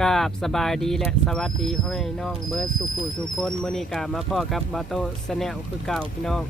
กราบสบายดีและสวัสดีพ่อแม่น้องเบิร์ดสุขุสุคนมื่อนี้กามาพ่อกับบาโต้สแนลคือเก่าพี่น้อง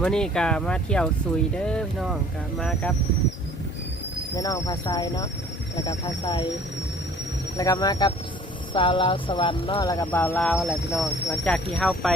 มื่อนี้กามาเที่ยวสุยเด้อพี่น้องกามากับแม่น้องพาไซเนาะแล้วก็พาไซแล้วก็มากับสาวลาวสวรรค์เนาะแล้วก็บ่าวลาวอะไรพี่น้อง หลังจากที่เข้าไป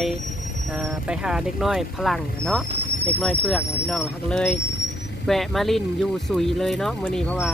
ไปหาเด็กน้อยพลังเนาะเด็กน้อยเพือกอะพี่น้องเราก็เลยแวะมาลินอยู่สุยเลยเนาะมื่อนี้เพราะว่า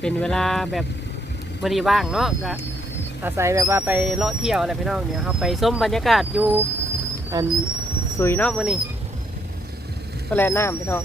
เป็นเวลาแบบ มื่อนี้ว่างเนาะก็อาศัยแบบว่าไปเลาะเที่ยวอะไรพี่น้องเนี่ยเขาไปส้มบรรยากาศอยู่อันสวยเนาะมื่อนี้ก็แลน้ำพี่น้อง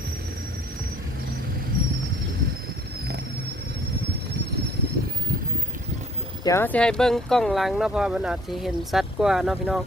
เดี๋ยวจะให้เบิ้งกล้องหลังเนาะเพราะว่ามันอาจจะเห็นชัดกว่าเนาะพี่น้อง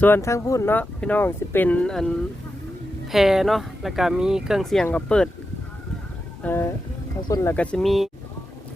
ส่วนทั้งพูดเนาะพี่น้องจะเป็นอันแพเนาะแล้วก็มีเครื่องเสียงก็เปิดเอ่อทั้งพูดแล้วก็จะมี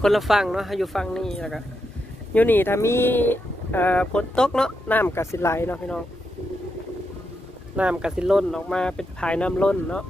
คนละฝั่งเนาะอยู่ฝั่งนี้แล้วก็อยู่นี่ถ้ามีฝนตกเนาะน้ำกสิไหลเนาะพี่น้องน้ำกสิล้นออกมาเป็นภายน้ำล้นเนาะ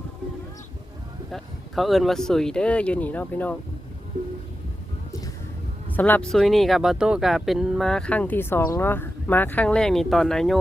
ก็เขาเอิ้นว่าสุยเด้ออยู่นี่เนาะพี่น้องสำหรับสุยนี่กับบาโต้ก็เป็นมาครั้งที่สองเนาะมาครั้งแรกนี่ตอนอายุ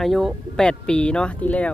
อายุแปดปีเนาะที่แล้ว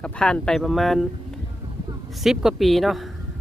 ก็ผ่านไปประมาณสิบกว่าปีเนาะ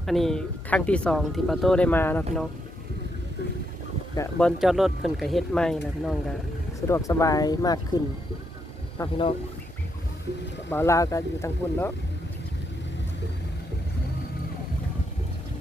อันนี้ ครั้งที่สองที่ปาโต้ได้มาเนาะพี่น้องกะบอลจอดรถเพิ่นก็เฮ็ดใหม่นะพี่น้องก็สะดวกสบายมากขึ้นนะพี่น้องบ่าวลาวก็อยู่ทางพุ่นเนาะ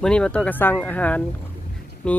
มื้อนี้ปาโต้ก็สั่งอาหารมี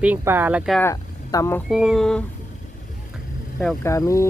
ปิ้งปลาแล้วก็ตำมังคุงแล้วก็มี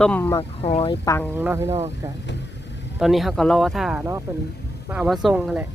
ต้มหมักหอยปังเนาะพี่น้องก็ตอนนี้เขาก็รอท่าเนาะเป็นมาเอามาส่งกันแหละ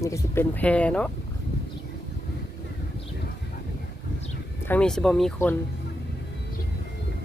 นี่ก็สิเป็นแพรเนาะทางนี้สิบอมีคน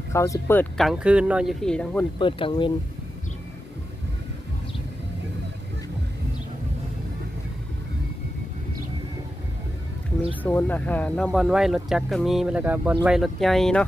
เขาสิเปิดกลางคืนนอนอยู่พี่ทั้งคนเปิดกลางเวนมีโซนอาหารเนาะบอลไว้รถจักรก็มีแล้วก็บอลไว้รถใหญ่เนาะ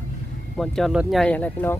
บอลจอดรถใหญ่อะไรพี่น้อง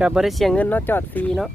กับบริเสียเงินเนาะจอดฟรีเนาะ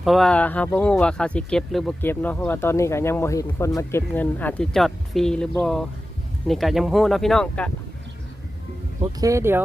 เพราะว่าเฮาบ่ฮู้ว่าเขาสิเก็บหรือบ่เก็บเนาะเพราะว่าตอนนี้ก็ยังบ่เห็นคนมาเก็บเงินอาจสิจอดฟรีหรือบ่นี่ก็ยังบ่ฮู้เนาะพี่น้องก็โอเคเดี๋ยว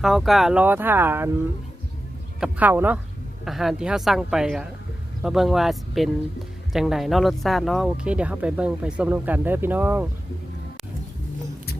เฮาก็รอท่าอันกับข้าวเนาะอาหารที่เฮาสั่งไปก็มาเบิ่งว่าสิเป็นจังไดเนาะรสชาติเนาะโอเคเดี๋ยวเฮาไปเบิ่งไปส้มน้ำกันเด้อพี่น้อง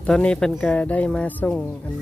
ตอนนี้เพิ่นก็ได้มาส่งอัน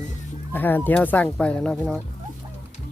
อาหารที่เฮาสั่งไปแล้วเนาะพี่น้อง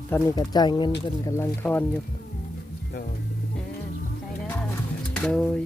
ตอนนี้ก็จ่ายเงินเพิ่นกำลังทอนอยู่ เออใช่เด้อโดย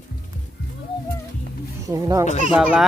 นี่พี่น้องสาระ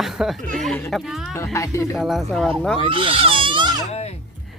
ครับอะไรสาระสวรรค์เนาะไปเบี้ยมาพี่น้องเอ้ย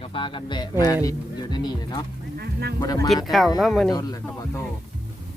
ก็พากันแบะแม่มานดินอยู่ในนี่เนาะอะนั่งบ่ได้มกินข้าวเนาะมื้อนี้โดเลยกระบะโต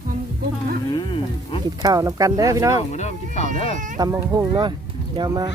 หอมกุ้งนะอืมกินข้าวนำกันเด้อพี่น้องมาเริ่มกินข้าวเด้อตำบักหุ่งเนาะเดี๋ยวมา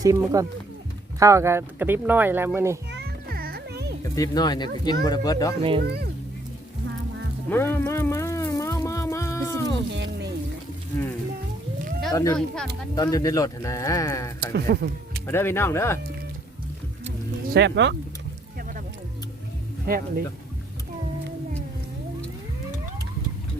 ชิมก่อนข้าวกับกระติบน้อยแล้วมื้อนี้กระติบน้อยเนี่ยก็กินบ่ได้เบิดดอกแม่น มามามามามามาคือสิมีแฮงนี่นะอืมตอนอยู่ตอนอยู่ในรถนะนะครั้งแรกมาเด้อพี่น้องเด้อแซ่บเนาะแค่บ่ได้บ่ฮู้แซ่บเลย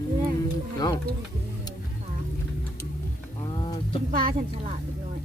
อืมน้องอ่ากินปลาฉันฉลาดนิดหน่อย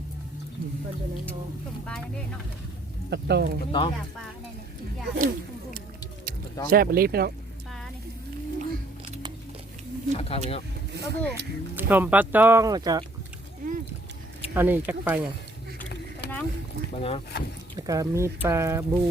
เพิ่นอยู่ในห้องสมปลายังได้เนาะตักตองบ่ต้องปลาเนี่ยเนี่ยกินยาบ่ต้องแซ่บเลยพี่น้อง ขาข้าวพี่น้องปลาบูต้มปลาตองแล้วก็อืมอันนี้จักไปหยังปลาน้บ่นะแล้วก็มีปลาบู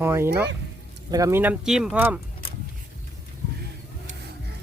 หอยเนาะแล้วก็มีน้ำจิ้มพร้อม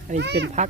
อันนี้เป็นพัก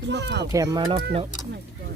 กินบ่ข้าวเอาแถมมาเนาะเนาะหน่อยก่อน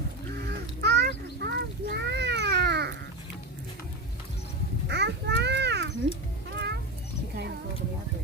ที่ใครมาโตกันนี้เปิด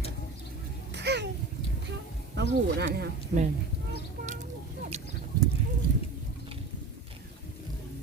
ปลาหูน่ะเนี่ยแม่นำ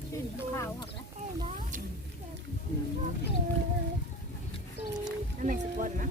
ชื่นข้าวครับแล้ว นั่นไม่สปอนนะ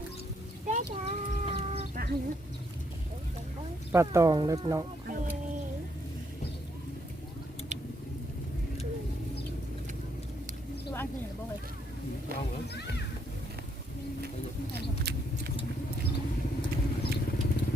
ปลาให้นะ ปลาตองเลยพี่น้องคือว่าอันนี้บ่เคยลองเหรอ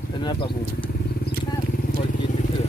เป็นอะไรปลาบูคนกินเถื่อ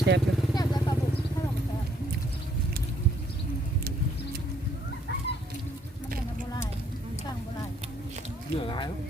แซ่บอยู่แซ่บแล้วปลาบุกถ้าลงแซ่บมันเป็นโบราณตั้งโบราณ เนื้อร้ายเนาะ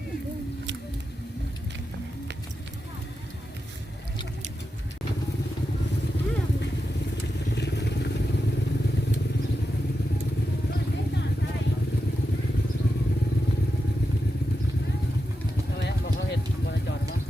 เอาไว้บอกเขาเห็ดบริจอดเนาะ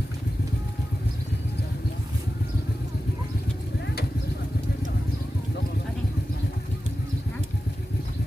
ลงมาบ้าง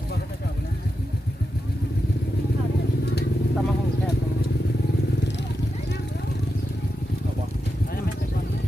บอกเขาจะจอดนะตำมะฮงแซ่บตรงนี้ เอาบอก อันนี้ไม่ใช่ความนี้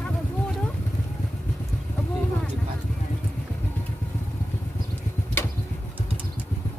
เอาไปพูดดูเอาพูดมา กินไป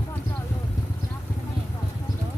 ก่อนจอดรถรับแม่ก่อนจอดรถ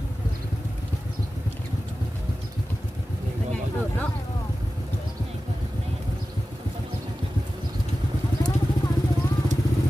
นี่บ่บอก เออเนาะ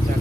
จัง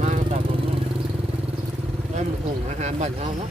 มาปลาบูเนาะแล้วมันหงอาหารบ้านเฮาเนาะ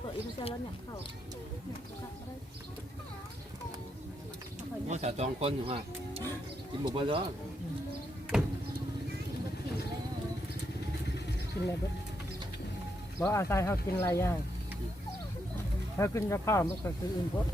เปิดอีกแล้วเนี่ยเขาว่าสาวจองคนอยู่ฮะกินบุบเบิ้ลกินอะไรบ้างบอกอาศัยเขากินอะไรย่าง เขาขึ้นกระเพรามันก็คืออิ่มพด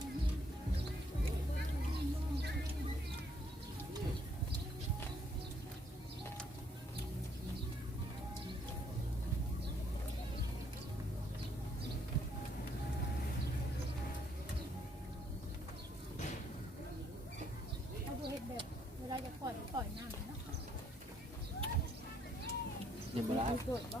บ่ได้มีเกิดปะ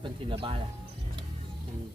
เป็นทีละบ้านแหละอืม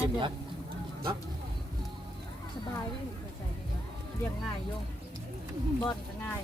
กินเหรอสบายเลยใส่เรียงง่ายโยงบอนก็ง่าย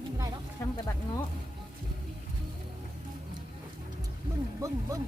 ไม่เป็นไรหรอกทั้งแต่บัดเนาะบึ้มบึ้มบึ้ม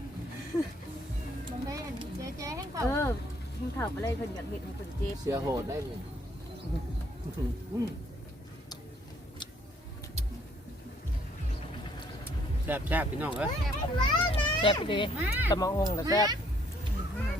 อทิ้งข่าวไปเลยเพิ่นอยากเห็นให้เพิ่นเจ็บเสือโหดได้เลยแซ่บแซ่บพี่น้องเอ้ยแซ่บเลยแซ่บดีตำมะฮงกับแซ่บ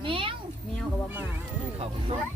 แมวแมวก็บ่มากินข้าวกับน้อง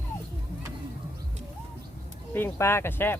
ปิ้งปลากับแซ่บ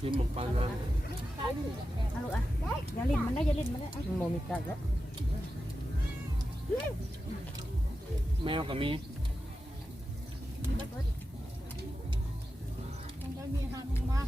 กินหมกปลาเลยเอาลูกอะอย่าลิ้นมันได้อย่าลิ้นมันได้อะมันโมมีกัดแล้ว แมวก็มีมันจะมีทางมา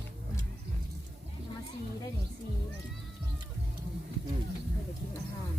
มาซีได้นี่ซีนี่อืมเพิ่นจะกินอาหาร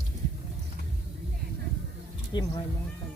จิ้มหอยนางรม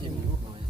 กินลูกหน่อย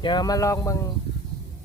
เดี๋ยวมาลองบัง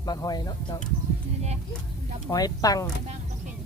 บังหอยเนาะเนาะนี่แหละหอยปังแม่ก็เป็น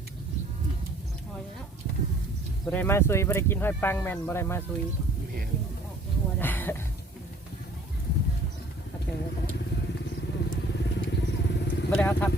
หอยแล้วบ่ได้มาซุยบ่ได้กินหอยปังแม่นบ่ได้มาซุยแม่กินออกหัวได้ โอเคแล้วก็ได้ บ่ได้เอาทับ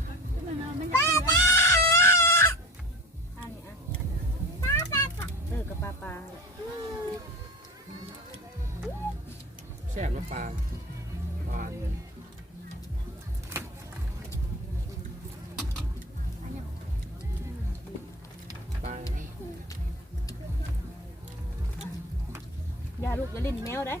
ย่าลูกอย่าลิ้นแมวได้อ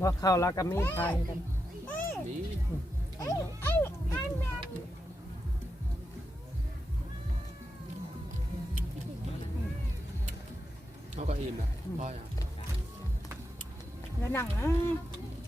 บ่เข้าแล้วก็มีไทยกันดีเขาก็อิ่มแล้วพอยังแล้วหนังนะ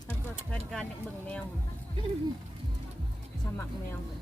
ถ้าเกิดแฟนการอยากเบิ่งแมวสมัครแมวลู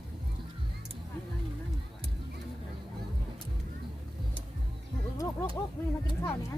ลูกลูกลูกนี่มากินข้าวเนี่ย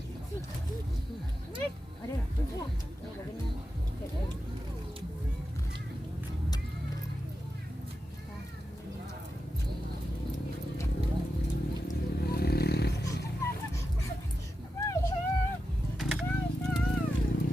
เอาดิ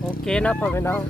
โอเคนะพ่อพี่น้อง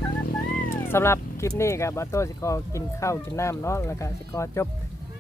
สำหรับคลิปนี้กับบาโต้สิขอกินข้าวกินน้ำเนาะแล้วก็สิขอจบ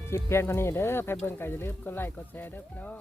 คลิปเพียงเท่านี้เด้อไปเบิ่งก็อย่าลืมกดไลค์กดแชร์เด้อพี่น้อง